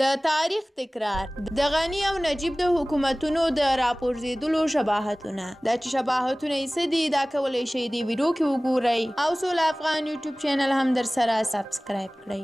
د تاریخ تکرار، د غني او نجیب د حکومتونو د راپورزیدلو شباهتونه، دا چې شباهتونه یې څه دي دا کولی شئ دې ویډو کې وګورئ او سوله افغان یوټیوب چینل هم درسره سبسکرایب کړئ.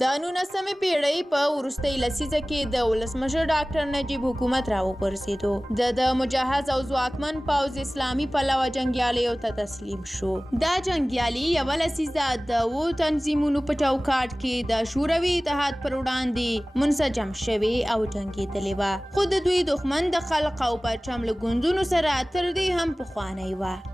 د نولسمې پېړۍ په وروستۍ لسیزه کې د ولسمشر ډاکټر نجیب حکومت راوپرځېدو، د ده مجهز او ځواکمن پوځ اسلامي پلوه جنګیالیو ته تسلیم، تسلیم شو. دا جنګیالي یوه لسیزه د اوو تنظیمونو په چوکاټ کې د شوروي اتحاد پر وړاندې منسجم شوې او جنګېدلې وه، خو د دوی دښمن د خلق او پرچم له ګوندونو سره تر دې هم پخوانی وه.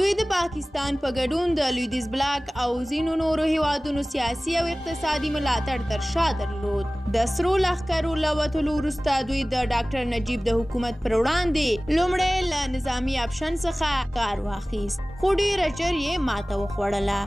دوی د پاکستان په ګډون د لویدیځ بلاک او ځینو نورو هېوادونو سیاسي او اقتصادي ملاتړ تر شا درلود. د سرو لښکرو له وتلو وروسته دوی د ډاکټر نجیب د حکومت پر وړاندې لومړی له نظامي اپشن څخه کار واخیست. واخیست، خو ډېر ژر یې ماته وخوړله،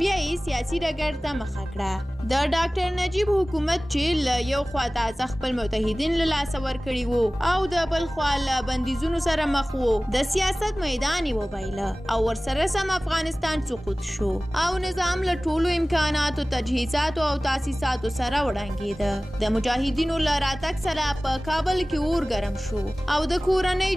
بیا یې سیاسي ډګر ته مخه کړه. د ډاکټر نجیب حکومت چې له یو خوا تازه خپل متحدین له لاسه ورکړي وو او د بل خوا له بندیزونو سره مخ وو، د سیاست میدان یې وبایله او ورسره سم افغانستان سقوط شو او نظام له ټولو امکاناتو، تجهیزاتو او تاسیساتو سره وړنګېده. د مجاهدینو له راتګ سره په کابل کې اور ګرم شو او د کورنۍ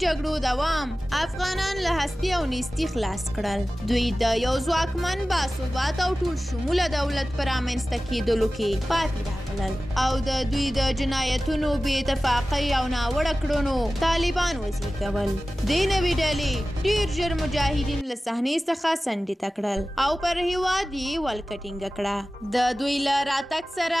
جګړو دوام، افغانان له هستی او نیستی خلاص کړل دوی د یو ځواکمن باثبات او ټول شموله دولت په رامنځته کېدلو کې پاتې راغلل او د دوی د جنایتونو بې اتفاقۍ او ناوړه کړنو طالبان وزېږول دې نوې ډلې ډېر ژر مجاهدین له صحنې څخه څنډې ته کړل او پر هېواد یې ولکه ټینګه کړه د دوی له راتګ سره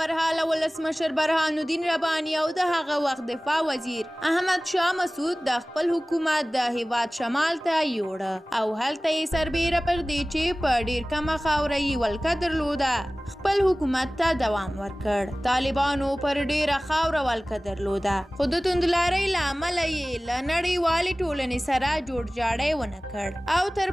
برحاله ولسمشر برهان الدین رباني او د هغه وخت دفاع وزیر احمد شاه مسعود د خپل حکومت د هیواد شمال ته یوړه او هلته یې سربیره پر دې چې په ډیر کمه خاوره یې ولکه درلوده خپل حکومت ته دوام ورکړ طالبانو پر ډیره خاوره ولکه درلوده خو د توندلارۍ له امله یې له نړیوالې ټولنې سره جوړجاړی ونه کړ او تر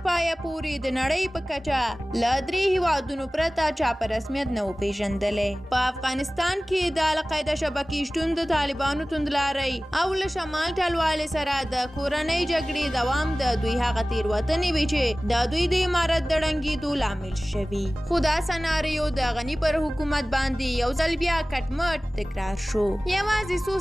پایه پورې د نړۍ په کچه له درې هیوادونو پرته چا په رسمیت نه و پیژندلی په افغانستان کې د القاعده شبکې شتون د طالبانو توندلارۍ او له شمال ټلوالې سره د کورنۍ جګړې دوام د دوی هغه تیروتنې وي چې د دوی د امارت د ړنګیدو لامل شوي خو دا سناریو د غني پر حکومت باندې یو ځل بیا کټ مټ تکرار شو یوازې څو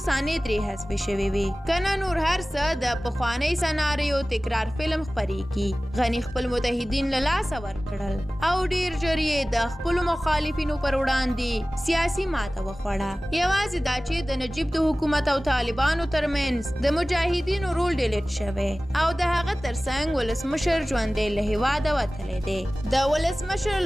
ثانې ترې سپې شوې وي کنه نور هر څه د پخوانۍ سناریو تکرار فلم خپرېږي غني خپل متحدین له لاسه ورکړل او ډیر ژر یې د خپلو مخالفینو پر وړاندې سیاسي ماته وخوړه یوازې دا چې د نجیب د حکومت او طالبانو ترمنځ د مجاهدینو رول ډیلیټ شوی او د هغه ترڅنګ ولسمشر ژوندی له هیواده وتلی ورکړی دی. د ولسمشر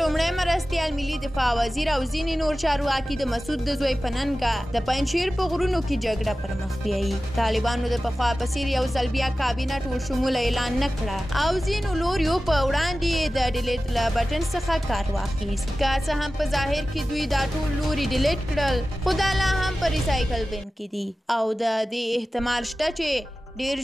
لومړی مرستیال، ملي دفاع وزیر او ځینې نور چارواکي د مسعود د زوی په ننګه د پنجشیر په غرونو کې جګړه پر مخ بیایي. طالبانو د پخوا په څېر یو ځل بیا کابینه ټولشموله اعلان نه کړه او ځینو لوریو په وړاندې یې د ډیلیټ له بټن څخه کار واخیست. که څه هم په ظاهر کې دوی دا ټول لوري ډیلیټ کړل، خو دا لا هم په ریسایکل بن کې دي او د دې احتمال شته چې ډیر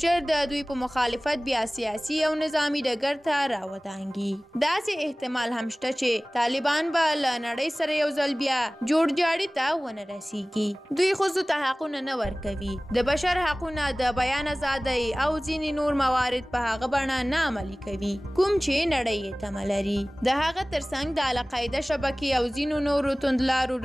ژر د دوی په مخالفت بیا سیاسي او نظامی ډګر ته راودانګي داسې احتمال هم شته چې طالبان به له نړۍ سره یو ځل بیا جوړجاړي ته ونه رسیږي دوی ښځو ته حقونه نه ورکوي د بشر حقونه د بیان ازادۍ او ځینې نور موارد په هغه بڼه نه عملي کوي کوم چې نړۍ یې تمه لري د هغه ترڅنګ د القاعده شبکې او ځینو نورو توندلارو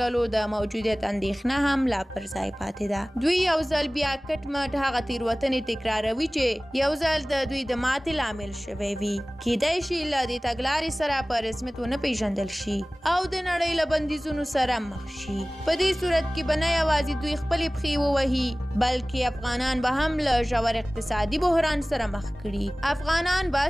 ډلو د موجودیت اندېښنه هم لا پر ځای پاتې ده دوی یو ځل بیا کټ مټ هغه تیروتنې تکراروي چې یو ځل د دوی د ماتې لامل شوی وي کیدای شي له دې تګلارې سره په رسمیت ونه پیژندل شي او د نړۍ له بندیزونو سره مخ شي. په دې صورت کې به نه یوازې دوی خپلې پښې ووهي، بلکې افغانان به هم له ژور اقتصادي بحران سره مخ کړي. افغانان به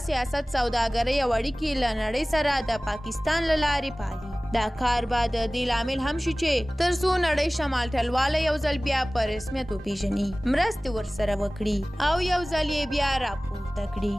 سیاست، سوداګرۍ او اړیکې له نړۍ سره د پاکستان له لارې پالي. دا کار به د دې لامل هم شي چې تر څو نړۍ شمال ټلواله یو ځل بیا په رسمیت وپېژني، مرستې ورسره وکړي او یو ځل یې بیا راپورته کړي.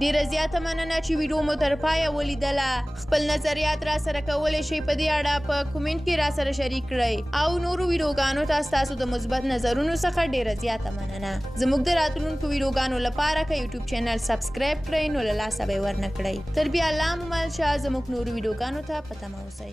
ډېره زیاته مننه چې ویډیو مو تر پایه ولیدله. خپل نظریات راسره کولی شئ په دې اړه په کومینټ کې راسره شریک کړئ او نورو ویډوګانو ته ستاسو د مثبت نظرونو څخه ډیره زیاته مننه زموږ د راتلونکو ویډوګانو لپاره که یوټیوب چینل سبسکرایب کړئ نو له لاسه به یې ورنه کړئ تر بیا الله مو مل شه زموږ نورو ویډوګانو ته په تمه اوسئ